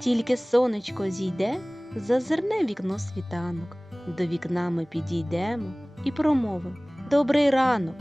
Тільки сонечко зійде, зазирне вікно світанок. До вікна ми підійдемо і промовимо Добрий ранок!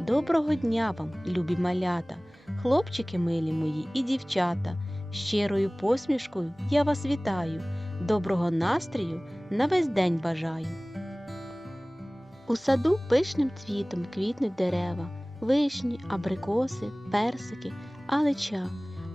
Доброго дня вам, любі малята, хлопчики милі мої і дівчата. Щирою посмішкою я вас вітаю, доброго настрію на весь день бажаю. У саду пишним цвітом квітнуть дерева, вишні, абрикоси, персики, алеча.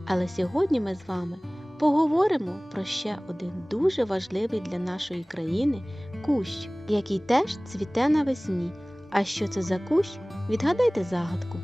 Але сьогодні ми з вами поговоримо про ще один дуже важливий для нашої країни кущ, який теж цвіте навесні. А що це за кущ? Відгадайте загадку.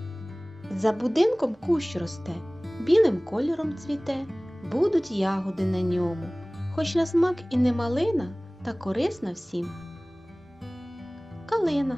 За будинком кущ росте, білим кольором цвіте, будуть ягоди на ньому. Хоч на смак і не малина, та корисна всім. Калина.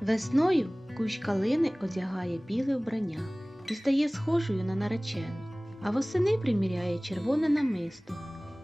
Весною кущ калини одягає біле вбрання і стає схожою на наречену а восени приміряє червоне намисто.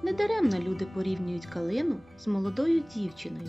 Недаремно люди порівнюють калину з молодою дівчиною,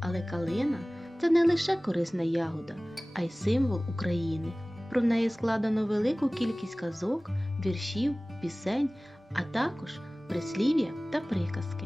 але калина це не лише корисна ягода, а й символ України. Про неї складено велику кількість казок, віршів, пісень, а також прислів'я та приказки.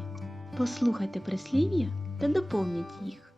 Послухайте прислів'я та доповніть їх.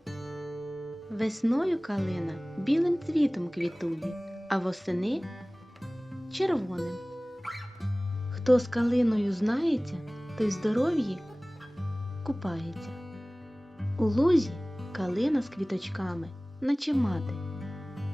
Весною калина білим цвітом квітує, а восени червоним. Хто з калиною знається, той здоров'ї купається. У лузі калина з квіточками, наче мати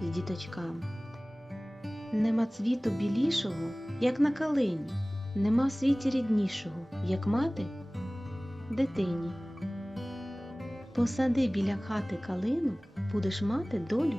з діточками. Нема цвіту білішого, як на калині, нема в світі ріднішого, як мати дитині. Посади біля хати калину, будеш мати долю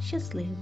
щасливу.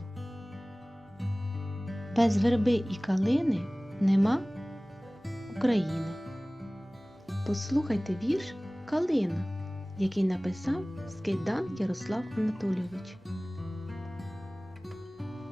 Без верби і калини нема України. Послухайте вірш Калина, який написав Скидан Ярослав Анатолійович.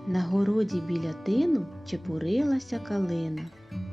На городі біля тину чепурилася калина,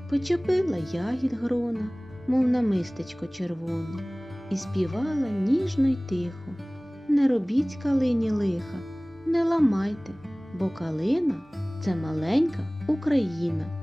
почепила ягід грона, мов намистечко червоне, і співала ніжно й тихо. Не робіть калині лиха, не ламайте, бо калина це маленька Україна.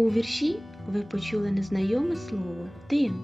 У вірші ви почули незнайоме слово тин,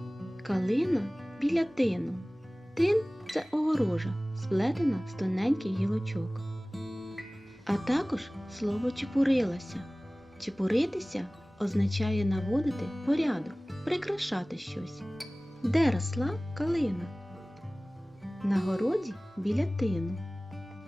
калина біля тину. Тин це огорожа, сплетена з тоненьких гілочок. А також слово чепурилася. Чепуритися означає наводити порядок, прикрашати щось. Де росла калина? На городі біля тину.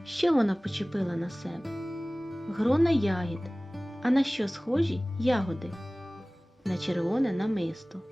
Що вона почепила на себе? Грона ягід. А на що схожі ягоди? На червоне намисто.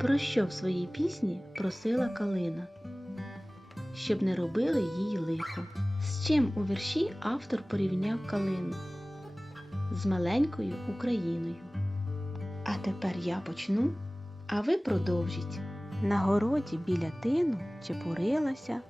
Про що в своїй пісні просила калина? Щоб не робили їй лихо. З чим у вірші автор порівняв калину? З маленькою Україною. А тепер я почну, а ви продовжіть. На городі біля тину чепурилася,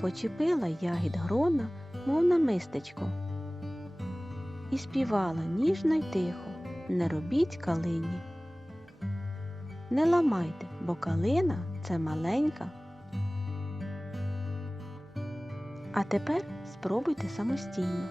почепила ягід грона, мов намистечко і співала ніжно й тихо Не робіть калині. Не ламайте, бо калина це маленька. А тепер спробуйте самостійно.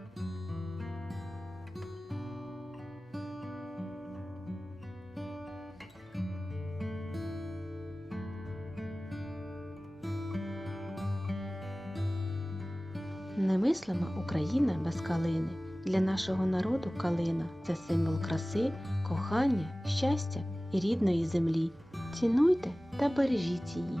Немислима Україна без калини. Для нашого народу калина це символ краси, кохання, щастя і рідної землі. Цінуйте та бережіть її.